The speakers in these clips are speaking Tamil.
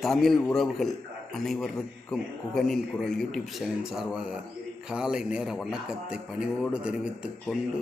தமிழ் உறவுகள் அனைவருக்கும் குகனின் குரல் யூடியூப் சேனல் சார்பாக காலை நேர வணக்கத்தை பணிவோடு தெரிவித்து கொண்டு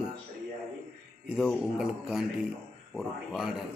இதோ உங்களுக்காண்டி ஒரு பாடல்.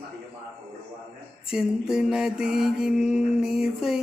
சிந்து நதியின் இசை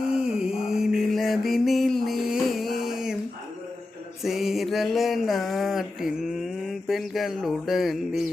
நிலவினிலே சேரல நாட்டின் பெண்களுடன் நீ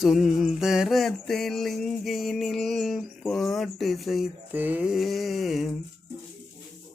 சுந்தர தெலுங்கினில் பாட்டு செய்து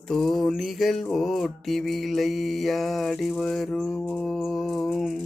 தோணிகள் ஓட்டி விளையாடி வருவோம்.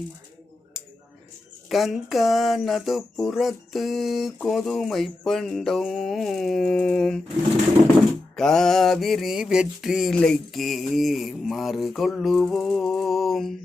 கங்கா நது புறத்து கொதுமை பண்டோம். காவிரி வெற்றிலைக்கு மாறு கொள்ளுவோம்.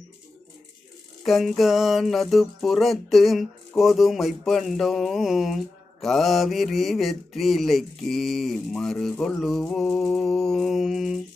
கங்கா நது புறத்து கோதுமை பண்டோம். காவிரி வெற்றிலைக்கு மறுகொள்ளுவோம்.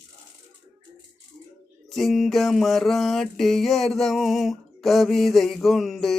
சிங்க மராட்டியர்தம் கவிதை கொண்டு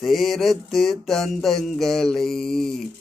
சேரத்து தந்தங்களை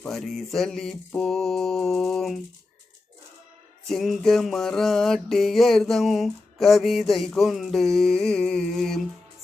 பரிசளிப்போம். சிங்க மராட்டியர்தம் கவிதை கொண்டு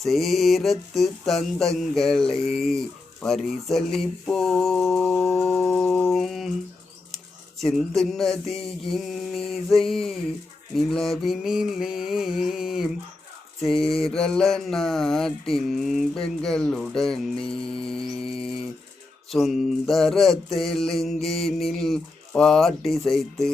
சேரத்து தந்தங்களை பரிசளிப்போம். சிந்து நதியின் இசை நிலவினிலே சேரல நாட்டின் பெண்களுடனே சுந்தர தெலுங்கினில் பாட்டிசைத்து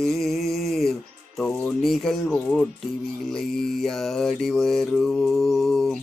தோணிகள் ஓட்டி விளையாடி வருவோம்.